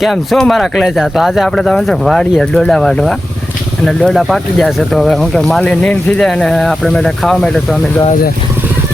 કેમ છો મારા કલેજા? તો આજે આપણે જવાનું છે વાડીએ ડોડા વાઢવા અને ડોડા પાકી જશે તો હવે હું કે માલી નીંદ થઈ જાય અને આપણે માટે ખાવા માટે તો અમે તો આજે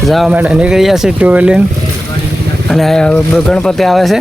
જવા માટે નીકળી ગયા છીએ ટુ વ્હીલિંગ અને ગણપતિ આવે છે.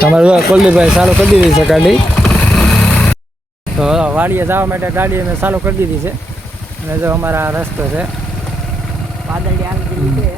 તમારે કુલદીપભાઈ ચાલુ કરી દીધી છે ગાડી. તો વાડીએ જવા માટે ગાડી અમે ચાલુ કરી દીધી છે. અને જો અમારા રસ્તો છે. છે.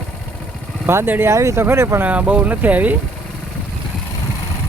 વાદળી આવી તો ખરી પણ બહુ નથી આવી.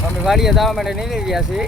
અમે વાડીએ જવા માટે નીકળી ગયા છીએ.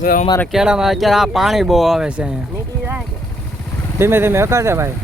જો અમારા કેળામાં અત્યારે આ પાણી બહુ આવે છે અહીંયા. ધીમે ધીમે હકાશે ભાઈ?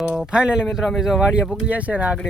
તો ફાઇનલી મિત્રો અમે જો વાડીએ પૂકી ગયા છે ને આગળ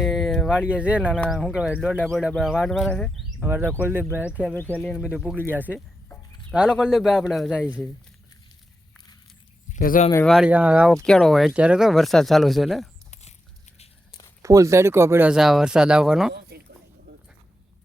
વાડીએ છે ને અને શું કહેવાય દોડા બોડા વાડવાના છે. અમારે તો કુલદીપભાઈ હથિયા બથિયા લઈને બધું પૂકી ગયા છે. ચાલો કુલદીપભાઈ આપણે જાય છે. કે જો અમે વાડી આવો કેળો હોય અત્યારે તો વરસાદ ચાલુ છે એટલે. ફૂલ તડકો પડ્યો છે આ વરસાદ આવવાનો.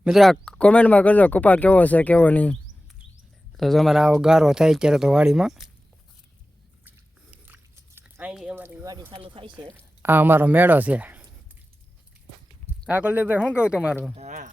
મિત્રો આ કોમેન્ટમાં કરજો કપા કેવો છે કેવો નહીં. તો તમારે આવો ગારો થાય ત્યારે તો વાડીમાં. આ અમારો મેળો છે. કાકલદેવભાઈ શું કહું તમારું? હા.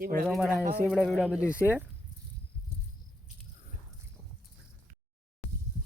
હવે તો અહીંયા સીવડા બીવડા બધું છે.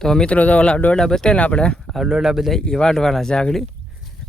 તો મિત્રો તો ઓલા ડોડા બતાવે ને આપણે આ ડોડા બધા એ વાઢવાના છે આગળ.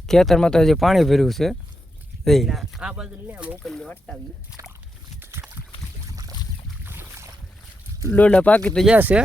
ખેતરમાં તો હજી પાણી ભર્યું છે. આ બાજુ ડોડા પાકી તો જશે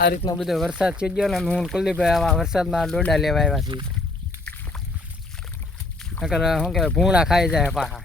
આ રીતનો બધો વરસાદ છે ગયો ને હું કુલદીપભાઈ આવા વરસાદમાં ડોડા લેવા આવ્યા છીએ. નકર શું કહેવાય ભૂણા ખાઈ જાય પાછા.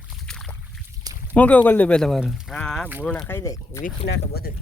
શું કેવું કુલદીપભાઈ તમારું? હા મૂળના ખાઈ જાય. વીખી નાખે બધું.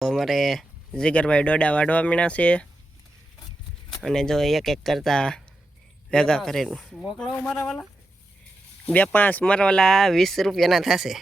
અમારે જીગરભાઈ ડોડા વાડવા મીણા છે. અને જો એક એક કરતા ભેગા કરેલું મોકલાવો મારા વાલા? બે પાંચ મારવાલા વીસ રૂપિયાના થશે.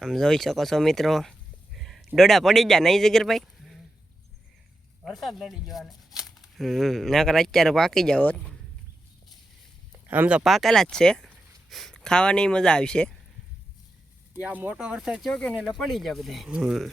આમ જોઈ શકો છો મિત્રો. ડોડા પડી જા નહીં જગીરભાઈ? વરસાદ લડી જવાને હમ નકર અત્યારે પાકી જાવ. આમ તો પાકેલા જ છે. ખાવાની મજા આવશે ત્યાં મોટો વરસાદ થયો કે ને એટલે પડી જાય બધે હમ.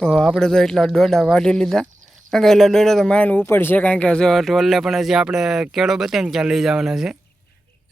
તો આપણે તો એટલા ડોડા વાઢી લીધા. કારણ કે એટલા ડોડા તો માઇન ઉપર છે કારણ કે જો ટોલે પણ હજી આપણે કેળો બતાવીને ક્યાં લઈ જવાના છે.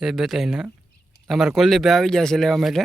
એ બતાવીને. તમારે કુલદીપભાઈ આવી જશે લેવા માટે.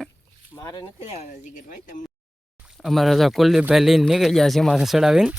મારે નથી લેવાના જીગરભાઈ તમને? અમારા તો કુલદીપભાઈ લઈને નીકળી જશે છે માથે ચડાવીને.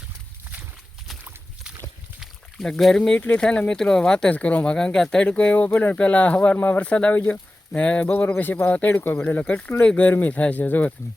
ને ગરમી એટલી થાય ને મિત્રો વાત જ કરવામાં કારણ કે આ તડકો એવો પડ્યો ને પહેલાં સવારમાં વરસાદ આવી ગયો ને બપોર પછી પાછો તડકો પડ્યો એટલે કેટલી ગરમી થાય છે જુઓ તમે.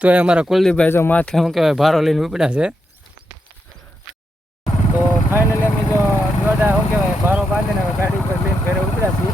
તો એ અમારા કુલદીપભાઈ તો માથે, શું કહેવાય, ભારો લઈને ઉપડ્યા છે. તો ફાઇનલી અમે જો દોડા શું કહેવાય, ભારો બાંધીને હવે ગાડી પર લઈને ઘરે ઉપડ્યા છીએ.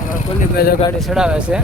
અમારા કુલદીપભાઈ તો ગાડી ચડાવે છે.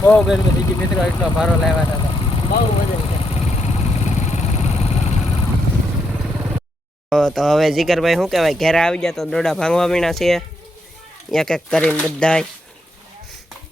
બહુ ગરમી થઈ ગઈ, મિત્રો, એટલો ભારો લાવ્યા હતા. બહુ વજન છે તો હવે જીગરભાઈ, શું કહેવાય, ઘરે આવી જાય તો દોડા ભાંગવા મીણા છે એક એક કરીને બધાય.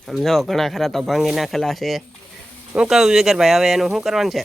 આમ જો ઘણા ખરા તો ભાંગી નાખેલા છે. શું કહું જીગરભાઈ હવે એનું શું કરવાનું છે?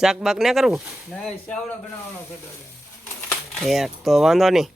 શાક બાક ને કરવું. એક તો વાંધો નહીં.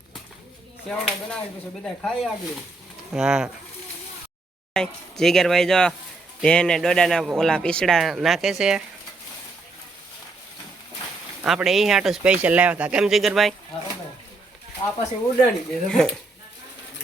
હા. જીગરભાઈ જો ભેને ડોડાના ઓલા પીસડા નાખે છે. આપણે એ હાટું સ્પેશિયલ લાવ્યા હતા. કેમ જીગરભાઈ? ભાઈ. આ પછી ઉડાડી દે.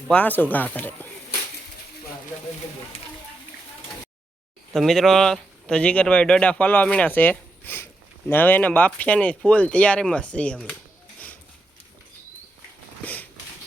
પાછું ઘા કરે. તો મિત્રો, તો જીગરભાઈ ડોડા ફોલવા મીણા છે. ને હવે એને બાફિયાની ફૂલ તૈયારીમાં છીએ અમે.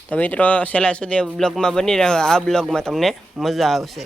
તો મિત્રો, છેલ્લા સુધી બ્લોગમાં બની રહ્યો, આ બ્લોગમાં તમને મજા આવશે.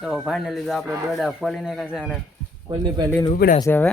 તો ફાઇનલી તો આપણે દોડા ફોલી નાખ્યા અને કુલદીપભાઈ લઈને ઉપડ્યા છે હવે.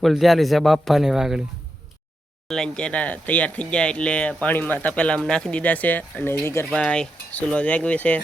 ફૂલ તૈયારી છે બાફાની વાગડી. ઓનલાઈન ચેરા તૈયાર થઈ જાય એટલે પાણીમાં તપેલામાં નાખી દીધા છે અને જીગરભાઈ સુલો જાગવે છે.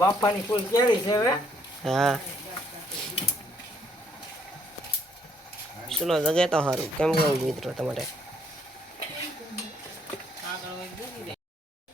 બાપાની ફૂલ કેરી છે હવે? હા. સુલો જગે તો સારું કેમ કેવું મિત્રો તમારે?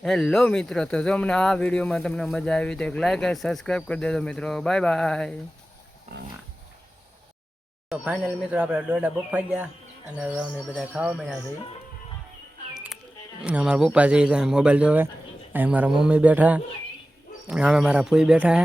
હેલો મિત્રો તો જો અમને આ વિડીયોમાં તમને મજા આવી તો એક લાઈક અને સબસ્ક્રાઈબ કરી દેજો મિત્રો. બાય બાય ફાઇનલ મિત્રો આપણે દોડા બફાઈ ગયા અને હવે બધા ખાવા મળ્યા છે. અમારા પપ્પા છે એ મોબાઈલ જોવે. અહીં મારા મમ્મી બેઠા. અમે મારા ફૂઈ બેઠા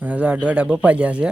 છે અને જો બફાઈ ગયા છે.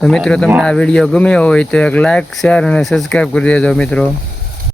તો મિત્રો તમને આ વીડિયો ગમ્યો હોય તો એક લાઇક શેર અને સબસ્ક્રાઈબ કરી દેજો મિત્રો.